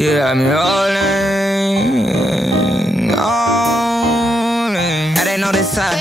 You got me rolling, rolling. I didn't know this time.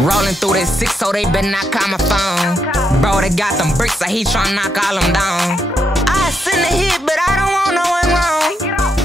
Rolling through this six, so they better not call my phone. Bro, they got them bricks, so he tryna knock all them down. I send a hit, but I don't want no one wrong.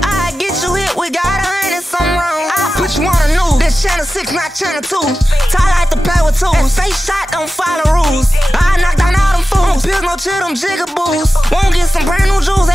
I get you hit, we got a hundred some wrong. I put you on a new, this channel six, not channel two. Ty like to play with tools. Face shot, don't follow rules. I knock down all them fools. Pills, no chill, them jigaboos. Won't get some brand new jewels.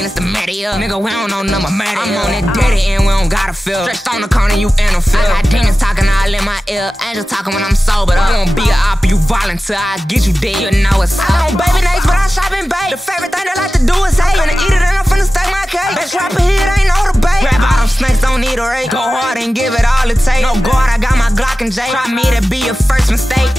End, it's the Medi up. Nigga, we don't know number Medi I'm on that daddy end, we don't gotta feel. Stretched on the corner, you in a feel. I got demons talking all in my ear. Angels talking when I'm sober. I won't be a op, you volunteer. I get you dead, you know it's. I don't baby names, but I shop and bake. The favorite thing they like to do is hate. Finna eat it and I'm finna stack my cake. Best rapper here, ain't no debate. Rap them snakes, don't need a rate. Go hard and give it all it takes. No guard, I got my Glock and J. Try me to be your first mistake.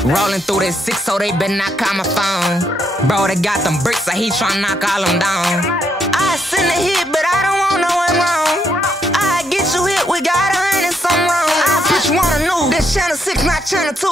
Rolling through this six, so they better not call my phone. Bro, they got them bricks, so he tryna knock all them down. China 6, not China 2.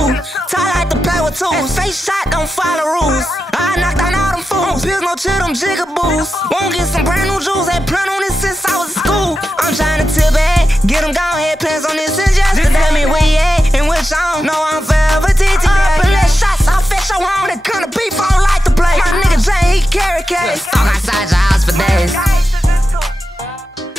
Ty like to play with tools. Face shot, don't follow rules. I knocked down all them fools. Biz no to them jigaboos. Won't get some brand new jewels. Had planned on this since I was school. I'm trying to tip bad. Get them gone. Had plans on this since yesterday. Tell me where you at and which on. No, I'm forever TT. Up and shots. I fetch your own. It kinda beef. I don't like to play. My nigga Jay, he carry cash.